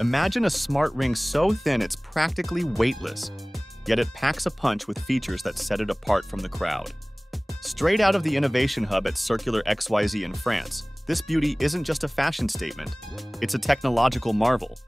Imagine a smart ring so thin it's practically weightless, yet it packs a punch with features that set it apart from the crowd. Straight out of the innovation hub at Circular XYZ in France, this beauty isn't just a fashion statement, it's a technological marvel.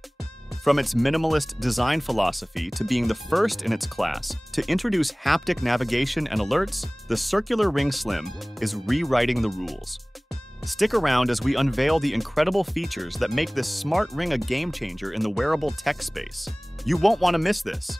From its minimalist design philosophy to being the first in its class to introduce haptic navigation and alerts, the Circular Ring Slim is rewriting the rules. Stick around as we unveil the incredible features that make this smart ring a game changer in the wearable tech space. You won't want to miss this.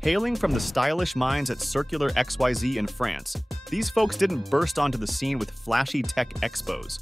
Hailing from the stylish minds at Circular XYZ in France, these folks didn't burst onto the scene with flashy tech expos.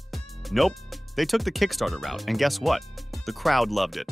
Nope, they took the Kickstarter route, and guess what? The crowd loved it.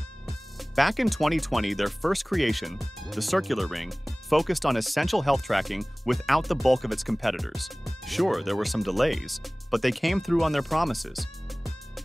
Back in 2020, their first creation, the Circular Ring, focused on essential health tracking without the bulk of its competitors. Sure, there were some delays, but they came through on their promises.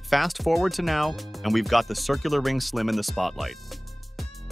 Fast forward to now, and we've got the Circular Ring Slim in the spotlight.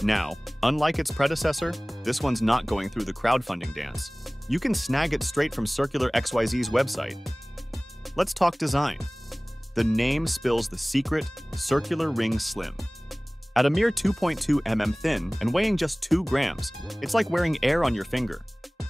Now, unlike its predecessor, this one's not going through the crowdfunding dance. You can snag it straight from Circular XYZ's website. Let's talk design. The name spills the secret Circular Ring Slim. At a mere 2.2 mm thin and weighing just 2 grams, it's like wearing air on your finger.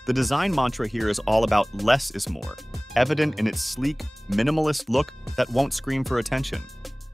The design mantra here is all about less is more, evident in its sleek, minimalist look that won't scream for attention.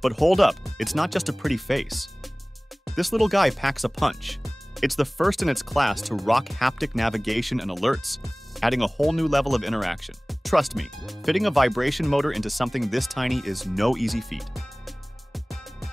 But hold up, it's not just a pretty face. This little guy packs a punch. It's the first in its class to rock haptic navigation and alerts, adding a whole new level of interaction. Trust me, fitting a vibration motor into something this tiny is no easy feat.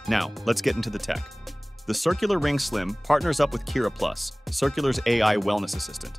Now, let's get into the tech. The Circular Ring Slim partners up with Kira Plus, Circular's AI wellness assistant.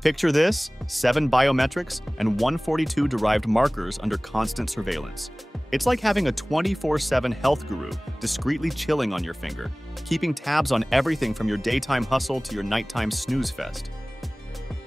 Picture this, 7 biometrics and 142 derived markers under constant surveillance. It's like having a 24-7 health guru discreetly chilling on your finger, keeping tabs on everything from your daytime hustle to your nighttime snooze fest.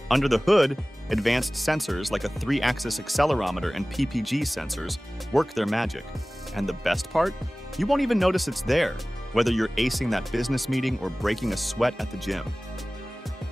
Under the hood, advanced sensors like a 3-axis accelerometer and PPG sensors work their magic. And the best part? You won't even notice it's there, whether you're acing that business meeting or breaking a sweat at the gym.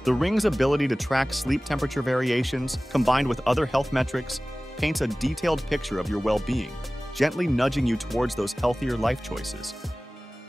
The ring's ability to track sleep temperature variations, combined with other health metrics, paints a detailed picture of your well-being, gently nudging you towards those healthier life choices.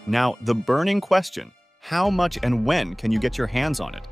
Now, the burning question, how much and when can you get your hands on it?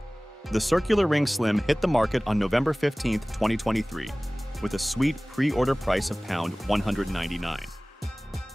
The Circular Ring Slim hit the market on November 15, 2023, with a sweet pre-order price of pound 199.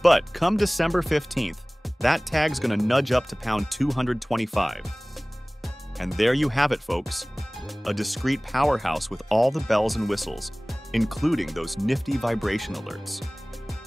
But come December 15th, that tag's gonna nudge up to pound 225. And there you have it, folks. A discreet powerhouse with all the bells and whistles, including those nifty vibration alerts.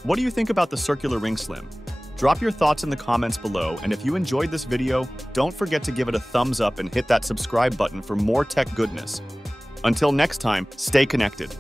What do you think about the Circular Ring Slim? Drop your thoughts in the comments below, and if you enjoyed this video, don't forget to give it a thumbs up and hit that subscribe button for more tech goodness. Until next time, stay connected.